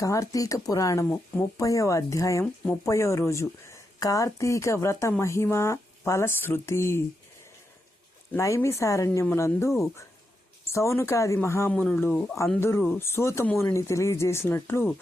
కార్తీక పురాణము ముప్పయో అధ్యాయం ముప్పయో రోజు. కార్తీక వ్రత మహిమ ఫలశ్రుతి. నైమిసారణ్యమునందు సౌనుకాది మహామునులు అందరూ సూతమునిని తెలియజేసినట్లు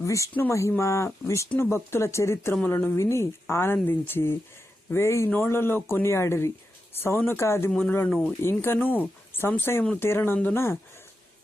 విష్ణు మహిమ విష్ణు భక్తుల చరిత్రములను విని ఆనందించి వేయి నోళ్ళలో కొనియాడిరి. సౌనుకాది మునులను ఇంకనూ సంశయము తీరనందున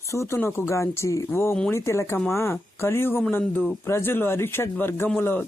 సూతునకు గాంచి ఓ ముని తిలకమా కలియుగమునందు ప్రజలు అరిషడ్ వర్గముల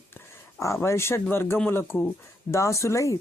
అరిషడ్ వర్గములకు దాసులై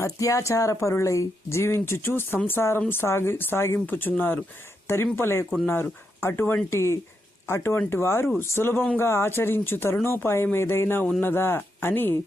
అత్యాచారపరులై జీవించుచు సంసారం సాగి సాగింపుచున్నారు తరింపలేకున్నారు. అటువంటి అటువంటి వారు సులభంగా ఆచరించు తరుణోపాయం ఏదైనా ఉన్నదా? అని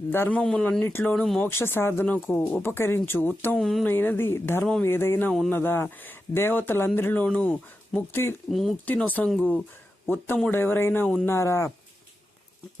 ధర్మములన్నిటిలోనూ మోక్ష సాధనకు ఉపకరించు ఉత్తమమైనది ధర్మం ఏదైనా ఉన్నదా? దేవతలందరిలోనూ ముక్తి ముక్తి నొసంగు ఉత్తముడు ఎవరైనా ఉన్నారా?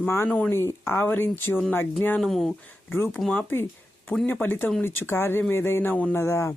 మానవుని ఆవరించి ఉన్న అజ్ఞానము రూపుమాపి పుణ్య ఫలితంనిచ్చు కార్యం ఏదైనా ఉన్నదా?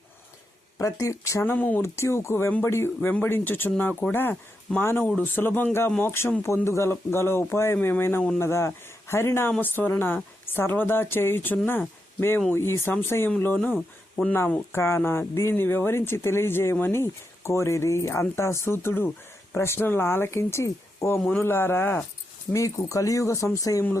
ప్రతి క్షణము మృత్యువుకు వెంబడి వెంబడించుచున్నా కూడా మానవుడు సులభంగా మోక్షం పొందుగల గల ఉపాయం ఏమైనా ఉన్నదా? హరినామస్మరణ సర్వదా చేయుచున్న మేము ఈ సంశయంలోనూ ఉన్నాము. కాన దీన్ని వివరించి తెలియజేయమని కోరిరి అంతా సూతుడు ప్రశ్నలు ఆలకించి ఓ మునులారా మీకు కలియుగ సంశయములు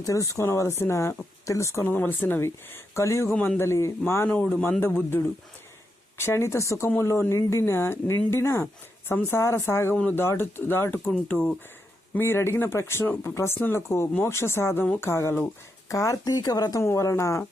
తెలుసుకొనవలసిన తెలుసుకొనవలసినవి. కలియుగమందని మానవుడు మందబుద్ధుడు. క్షణిత సుఖములో నిండిన నిండిన సంసార సాగమును దాటు దాటుకుంటూ మీరడిగిన ప్రశ్న ప్రశ్నలకు మోక్ష సాధము కాగలవు. కార్తీక వ్రతము వలన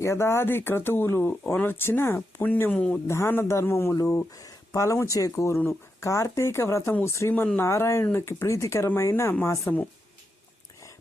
యథాది క్రతువులు ఒనర్చిన పుణ్యము దాన ధర్మములు ఫలము చేకూరును. కార్తీక వ్రతము శ్రీమన్నారాయణునికి ప్రీతికరమైన మాసము.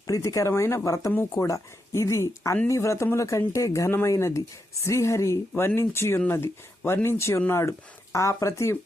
ప్రీతికరమైన వ్రతము కూడా. ఇది అన్ని వ్రతముల కంటే ఘనమైనది. శ్రీహరి వర్ణించియున్నది. వర్ణించి ఉన్నాడు ఆ ప్రతి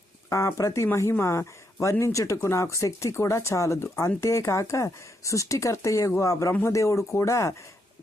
ప్రతి మహిమ వర్ణించుటకు నాకు శక్తి కూడా చాలదు. అంతేకాక సృష్టికర్తయ్యగు ఆ బ్రహ్మదేవుడు కూడా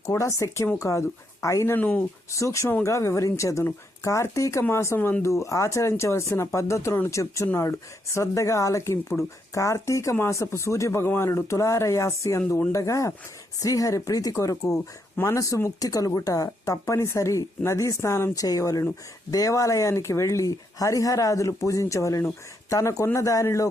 కూడా శక్యము కాదు. అయినను సూక్ష్మంగా వివరించదును. కార్తీక మాసం అందు ఆచరించవలసిన పద్ధతులను చెప్చున్నాడు. శ్రద్ధగా ఆలకింపుడు. కార్తీక మాసపు సూర్య భగవానుడు తులారయాస్యందు ఉండగా శ్రీహరి ప్రీతి కొరకు మనసు ముక్తి కలుగుట తప్పనిసరి. నదీ స్నానం చేయవలను. దేవాలయానికి వెళ్ళి హరిహరాదులు పూజించవలను. తనకున్న దానిలో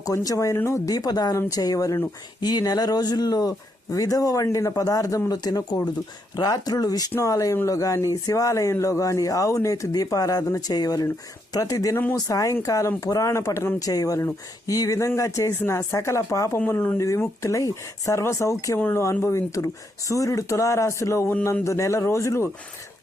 కొంచెమైనను దీపదానం చేయవలను. ఈ నెల రోజుల్లో విధవ వండిన పదార్థములు తినకూడదు. రాత్రులు విష్ణు ఆలయంలో గాని శివాలయంలో గాని ఆవు నేతి దీపారాధన చేయవలను. ప్రతి దినము సాయంకాలం పురాణ పఠనం చేయవలను. ఈ విధంగా చేసిన సకల పాపముల నుండి విముక్తులై సర్వ సౌఖ్యములను అనుభవింతురు. సూర్యుడు తులారాశిలో ఉన్నందు నెల రోజులు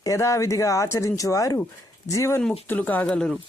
యథావిధిగా ఆచరించువారు. జీవన్ముక్తులు కాగలరు.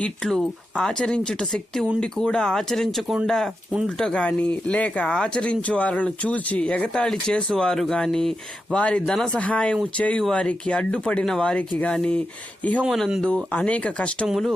ఇట్లు ఆచరించుట శక్తి ఉండి కూడా ఆచరించకుండా ఉండుట గాని లేక ఆచరించు వారిని చూచి ఎగతాళి చేసువారు గాని వారి ధన సహాయం చేయు వారికి అడ్డుపడిన వారికి గాని ఇహమునందు అనేక కష్టములు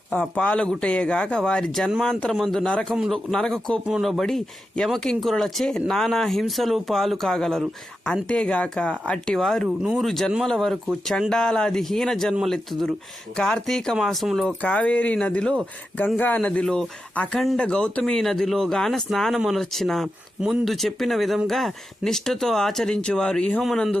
పాలగుటయేగాక వారి జన్మాంతరమందు నరకంలో నరక కోపంలో బడి యమకింకురులచే నానా హింసలు పాలు కాగలరు. అంతేగాక అట్టివారు నూరు జన్మల వరకు చండాలాది హీన జన్మలెత్తుదురు. కార్తీక మాసంలో కావేరీ నదిలో గంగా నదిలో అఖండ గౌతమి నదిలో గాన స్నానమునర్చిన ముందు చెప్పిన విధంగా నిష్ఠతో ఆచరించువారు ఇహమునందు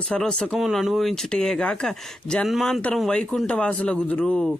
సర్వసుఖములు అనుభవించుటయేగాక జన్మాంతరం వైకుంఠవాసులగుదురు.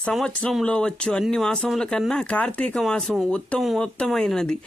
సంవత్సరంలో వచ్చు అన్ని మాసముల కన్నా కార్తీక మాసం ఉత్తమ ఉత్తమైనది.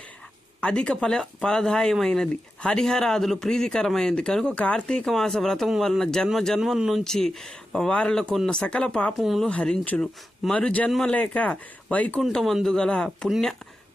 అధిక ఫల ఫలదాయమైనది. హరిహరాదులు ప్రీతికరమైనది. కనుక కార్తీక మాస వ్రతం వలన జన్మ జన్మల నుంచి వారిలకున్న సకల పాపములు హరించును. మరు జన్మ లేక వైకుంఠమందు గల పుణ్య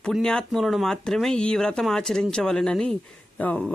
పుణ్యాత్ములను మాత్రమే ఈ వ్రతం ఆచరించవలనని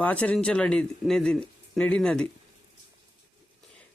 ఆచరించలడి నెడినది.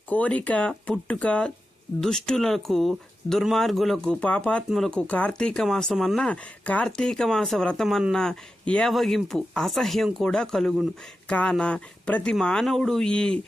కోరిక పుట్టుక దుష్టులకు దుర్మార్గులకు పాపాత్ములకు కార్తీక మాసమన్నా కార్తీక మాస వ్రతమన్న ఏవగింపు అసహ్యం కూడా కలుగును. కాన ప్రతి మానవుడు ఈ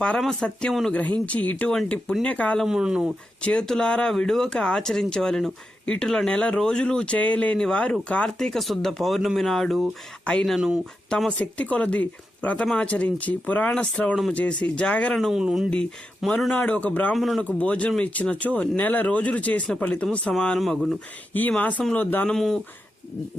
పరమ సత్యమును గ్రహించి ఇటువంటి పుణ్యకాలమును చేతులారా విడువక ఆచరించవలను. ఇటుల నెల రోజులు చేయలేని వారు కార్తీక శుద్ధ పౌర్ణమి నాడు అయినను తమ శక్తి కొలది వ్రతమాచరించి పురాణ శ్రవణము చేసి జాగరణము ఉండి మరునాడు ఒక బ్రాహ్మణునకు భోజనం ఇచ్చినచో నెల రోజులు చేసిన ఫలితము సమానమగును. ఈ మాసంలో ధనము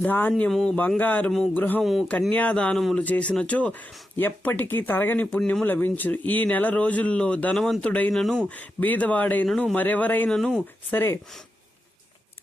ధాన్యము బంగారము గృహము కన్యాదానములు చేసినచో ఎప్పటికీ తరగని పుణ్యము లభించును. ఈ నెల రోజుల్లో ధనవంతుడైనను బీదవాడైనను మరెవరైనను సరే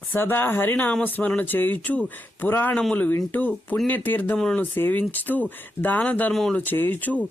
సదా హరినామస్మరణ చేయుచు పురాణములు వింటూ పుణ్యతీర్థములను సేవించుతూ దాన ధర్మములు చేయుచు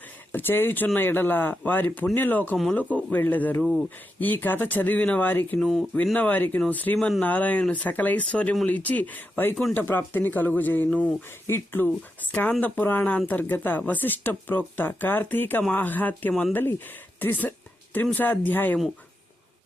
చేయుచున్న ఎడల వారి పుణ్యలోకములకు వెళ్ళెదరు. ఈ కథ చదివిన వారికిను విన్న వారికిను శ్రీమన్నారాయణ సకల ఐశ్వర్యములు ఇచ్చి వైకుంఠ ప్రాప్తిని కలుగుజేయును. ఇట్లు స్కాంద పురాణాంతర్గత వశిష్ట ప్రోక్త కార్తీక మాహాత్యమందలి త్రిస త్రింశాధ్యాయము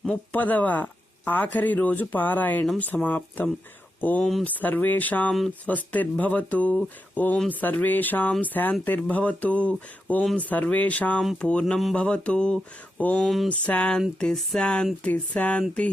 ముప్పదవ ఆఖరి రోజు పారాయణం సమాప్తం. ఓం సర్వేషాం స్వస్తిర్భవతు ఓం సర్వేషాం శాంతిర్భవతు ఓం సర్వేషాం పూర్ణం భవతు ఓం శాంతి శాంతి శాంతి.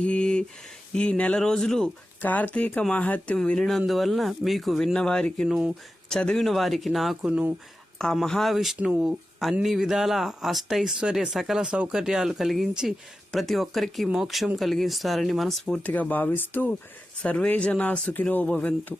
ఈ నెల రోజులు కార్తీక మాహాత్యం వినినందువలన మీకు విన్నవారికిను చదివిన వారికి నాకును ఆ మహావిష్ణువు అన్ని విధాల అష్టైశ్వర్య సకల సౌకర్యాలు కలిగించి ప్రతి ఒక్కరికి మోక్షం కలిగిస్తారని మనస్ఫూర్తిగా భావిస్తూ సర్వే జనా సుఖినో భవంతు.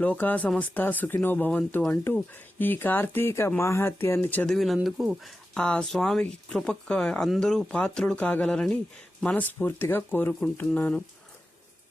లోకా సమస్త సుఖినో భవంతు అంటూ ఈ కార్తీక మాహాత్యాన్ని చదివినందుకు ఆ స్వామి కృప అందరూ పాత్రులు కాగలరని మనస్ఫూర్తిగా కోరుకుంటున్నాను.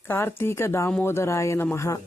కార్తీక దామోదరాయన మహా